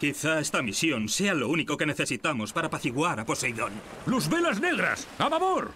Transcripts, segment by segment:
Quizá esta misión sea lo único que necesitamos para apaciguar a Poseidón. ¡Luz velas negras! ¡A babor!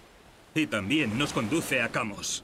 Y también nos conduce a Camos.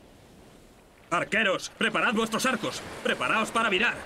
Arqueros, preparad vuestros arcos. Preparaos para virar.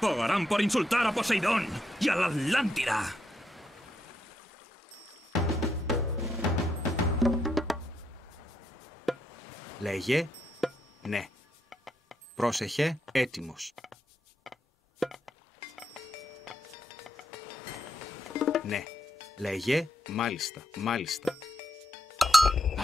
Pagarán por insultar a Poseidón y a la Atlántida. Λέγε ναι. Πρόσεχε έτοιμος. Ναι. Λέγε μάλιστα, μάλιστα.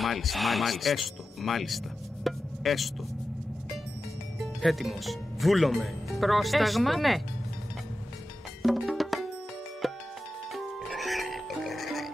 Μάλιστα, μάλιστα. Έστω, μάλιστα. Έστω. Έτοιμος. Βούλομαι. Πρόσταγμα, ναι.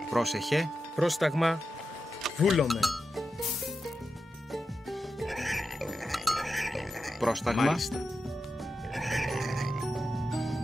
Πρόσεχε. Πρόσταγμα. Βούλομαι. Πρόσταγμα. Μάλιστα.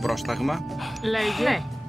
Πρόσταγμα. Λέγε. Ναι.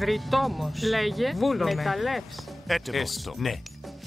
Βρυτόμος. Λέγε. Βούλομαι. Μεταλλεύς. Έτοιμος. Έστω. Ναι.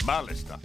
Μάλιστα.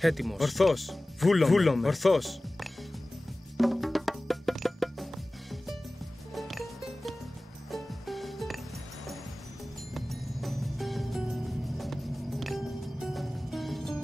Έτοιμος. Ορθός. Βούλομαι. Βούλομαι. Ορθός.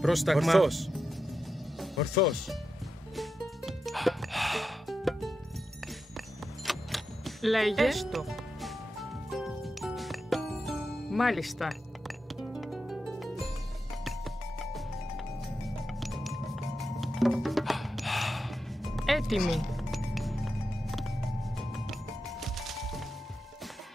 Πρόσταγμα. Ορθός. Ορθός. Λέγε. Έστω. Μάλιστα. Έτοιμη.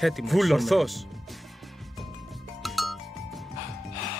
Έτοιμος. Βούλομαι. Ορθός.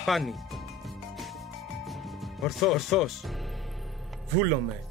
Πάνι. Ορθός. Ορθός. Βούλομαι.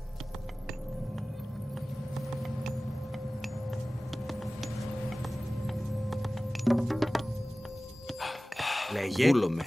Λέγε. Βούλομαι.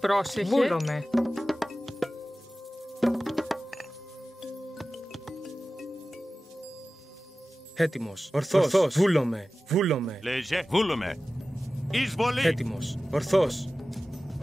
Πρόσεχε. Βούλομαι. Έτοιμος. Ορθός. Ορθός. Βούλομαι. Βούλομαι. Λέγε. Βούλομαι. Εισβολή. Έτοιμος. Ορθός.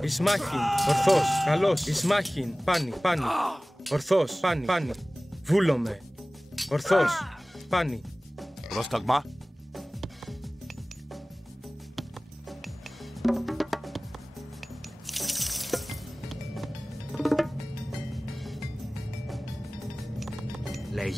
Ισμάχιν. Ορθός. Καλός. Ισμάχιν. Πάνι. Πάνι. Ορθός. Πάνι. Πάνι. Βούλομαι. Ορθός. Πάνι. Πρόσταγμα.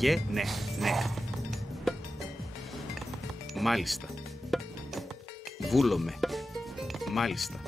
Λέγε ναι, ναι. Μάλιστα. Βούλομαι. Μάλιστα.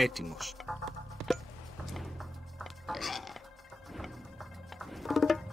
Έτοιμος.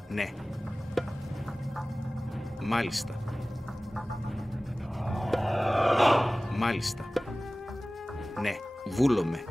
Ναι. Μάλιστα. Μάλιστα. Ναι. Βούλομαι.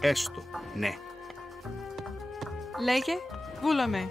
Έστω. Ναι. Λέγε. Βούλαμε.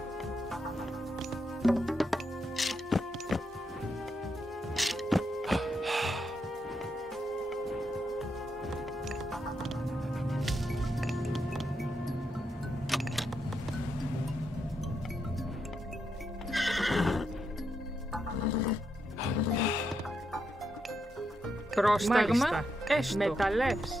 Πρόσταγμα. Έστω. Μεταλλεύς.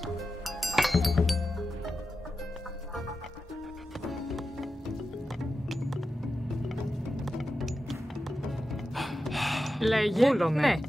Λέγε. Βούλομαι. Ναι.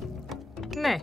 Ναι.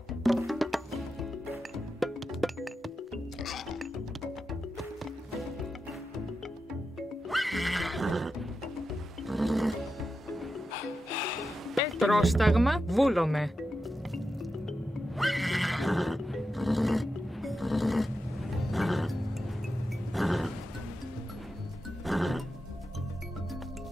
Πρόσταγμα. Βούλομαι.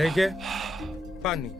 Λέγε. Πάνι.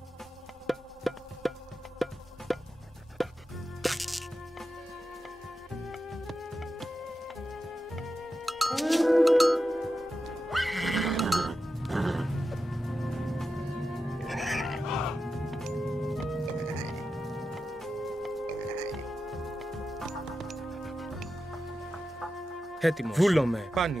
Έτοιμος. Βούλομαι. Πάνι.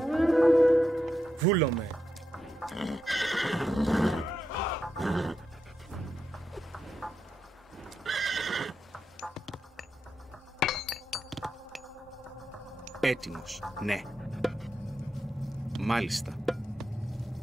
Βούλομαι. Έτοιμος. Ναι. Μάλιστα.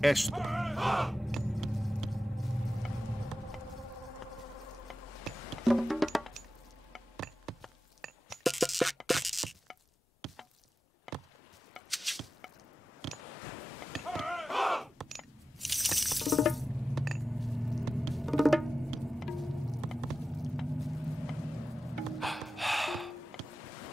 Έστω.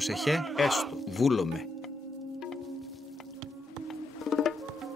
Πρόσεχε, έστω, βούλομαι.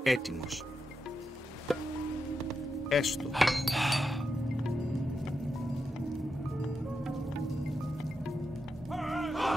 Έτοιμος. Έστω.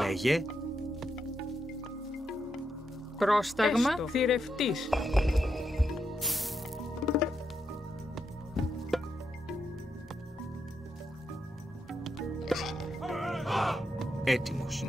Λέγε, Πρόσταγμα θηρευτής.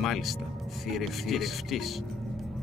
Μάλιστα. Θηρευτής. Θηρευτής.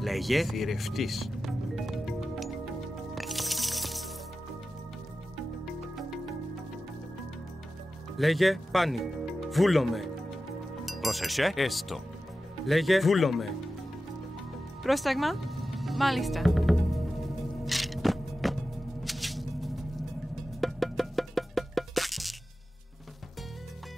Λέγε, θηρευτής. Λέγε. Πάνι. Βούλομαι. Πρόσεχε. Έστω. Λέγε. Βούλομαι. Πρόσταγμα. Μάλιστα.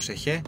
Πρόσεχε.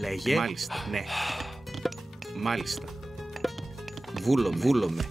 Λέγε. Μάλιστα. Ναι. Μάλιστα. Βούλομαι. Βούλομαι.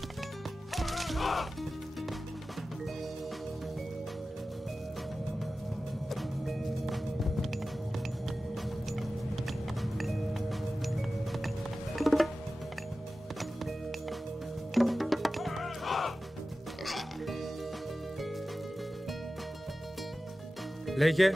Λέγε.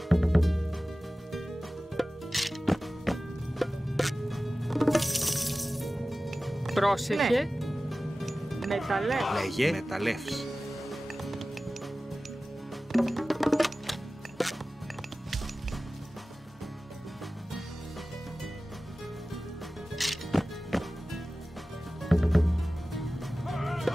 Πρόσεχε. Μεταλλεύς. Λέγε. Μεταλλεύς.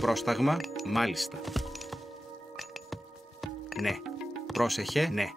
Πρόσταγμα. Μάλιστα. Ναι. Πρόσεχε. Ναι.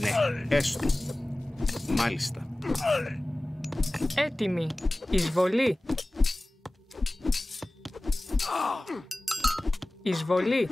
Ναι. Έστω. Μάλιστα. Έτοιμη. Εισβολή. Εισβολή.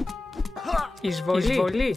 Εισβολή. Εισβολή.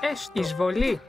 Έστω. Εισβολή.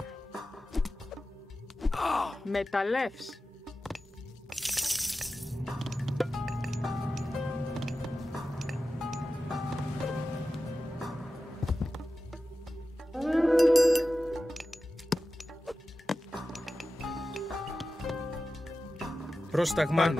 Μεταλλεύς. σταγμά.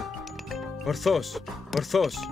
Ορθός, ορθός.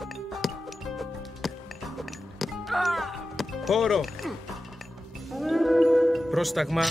όρο, Πρόσταγμα.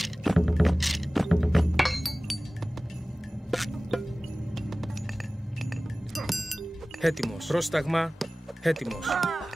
Έτοιμος. Πρόσταγμα. Έτοιμος.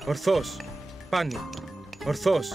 Ορθός. Πάνι. Ορθός.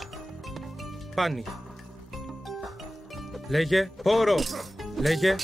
Πάνι. Λέγε. πόρο, Λέγε.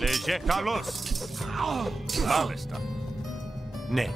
Λέγε. Καλός. Μάλιστα. Ναι.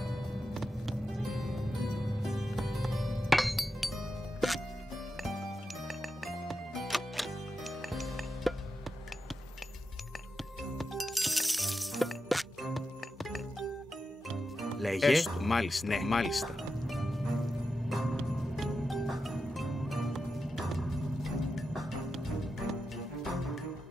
Λέγε. Έστω. Μάλιστα. Ναι. Μάλιστα.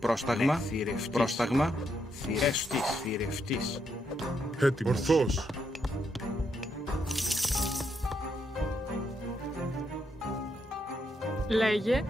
Πρόσταγμα. Ναι, Θηρευτής. Πρόσταγμα. Θηρευτής. Θηρευτής. Έτοιμος. Ορθός. Λέγε.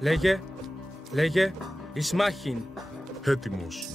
Λέγε. Λέγε. Ισμάχιν. Έτοιμος.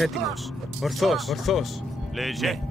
Έτοιμος. Ορθός. Ορθός. Λέγε.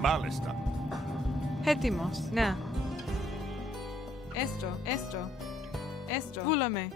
Μάλιστα. Έτοιμος. Ναι. Έστω, έστω. Έστω. Βούλαμε.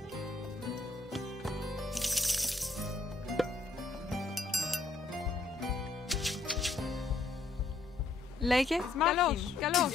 Λέγε. Καλώς. Καλώς.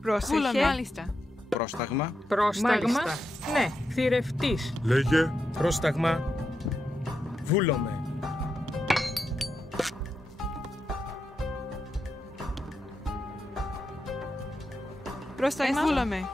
Πρόσεχε. Βούλαμε. Μάλιστα. Πρόσταγμα. Πρόσταγμα. Μάλιστα. Ναι. Θηρευτής. Λέγε. Πρόσταγμα. Βούλομαι. Πρόσταγμα. Βούλαμε.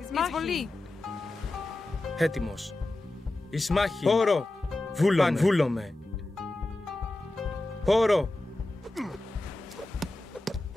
Εισβολή. Έτοιμος. Ισμάχιν. Πόρο. Βούλομαι. Βούλομαι. Πόρο.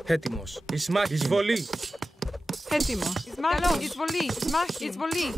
Έτοιμος. Ισμάχιν. Εισβολή. Έτοιμος. Καλώς. Εισβολή. Εισμάχη. Εισβολή.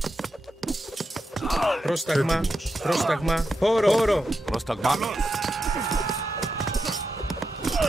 Πρόσταγμα. Έτοιμος. Πρόσταγμα. Πόρο. Πόρο. Πρόσταγμα. Καλός.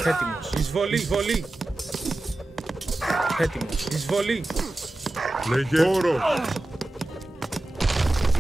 Έτοιμος. Εισβολή. Εισβολή. Έτοιμος. Εισβολή. Λέγε. Πόρο.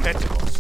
Έτοιμος.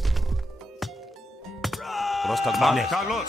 Πρόσταγμα. Ναι. Καλός.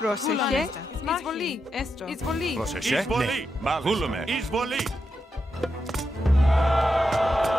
Πρόσεχε. Εισβολή. Έστω. Εισβολή. Πρόσεχε. Εισβολή. Βούλουμε. Εισβολή.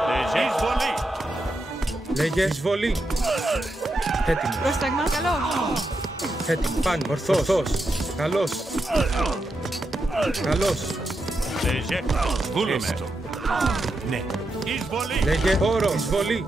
Λέγε. Εισβολή. Λέγε. Εισβολή. Έτοιμος. Πρόσταγμα. Καλώς. Έτοιμος. Πάνι. Ορθός. Ορθός. Καλός. Καλός. Λέγε. Βούλουμε. Ναι. Εισβολή. Λέγε. Πόρο. Εισβολή.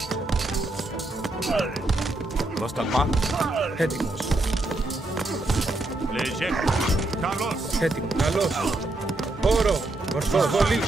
Πρόσταγμα. Έτοιμος. Λέγε. Καλός. Έτοιμος. Καλός. Πόρο. Ορθός. Εισβολή.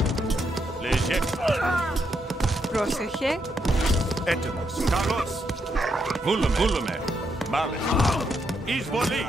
Λέγε. Πρόσεχε. Έτοιμος. Καλός. Βούλουμε. Βούλουμε. Μάλιστα. Εισβολή.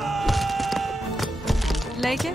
Λέγε.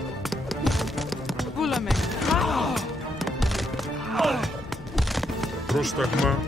Βούλαμε. Πρόσταγμα.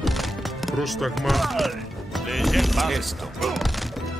Πρόσταγμα. Λέγε. Μάλιστα.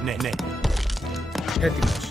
Ναι, ναι. Έτοιμος.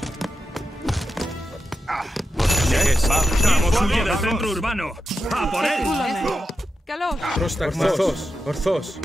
Λέγε. Μάλιστα. ¡Vamos, huye del centro urbano! ¡A por él! Βούλαμε. Καλώς. Πρόσταγμα. Ορθός. Ορθός.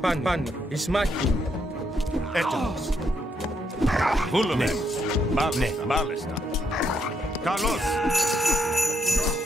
Πάνι. Πάνι. Ισμάχιν. Έτοιμος. Βούλουμε. Μάλιστα. Μάλιστα. Καλώς.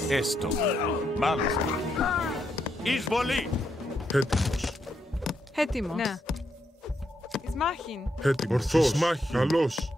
Έστω. Μάλιστα. Εισβολή. Έτοιμος. Έτοιμος. Ναι. Εισμάχην. Έτοιμος. Ορθός. Μάχη. Καλός.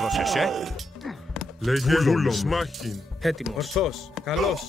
Πρόσεχε. Λέγε. Βούλομαι. Σμάχιν. Έτοιμος. Ορθός. Καλός.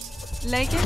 Λέγε.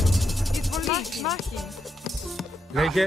Εισβολή. Εισμάχην. Λέγε.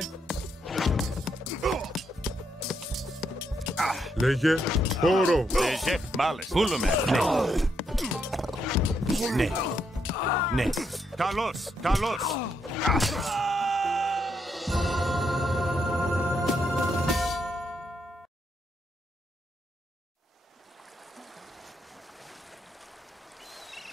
Λέγε. Πόρο. Λέγε. Μάλιστα. Βούλουμε. Ναι. Ναι. Ναι. Καλώς. Καλώς.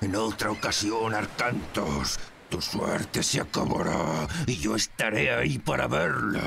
En otra ocasión, Arcantos, tu suerte se acabará y yo estaré ahí para verla.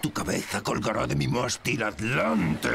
Tu cabeza colgará de mi mástil Atlante.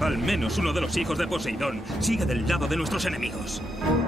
Al menos uno de los hijos de Poseidón sigue del lado de nuestros enemigos.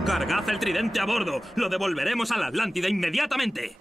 Cargad el tridente a bordo. Lo devolveremos a la Atlántida inmediatamente.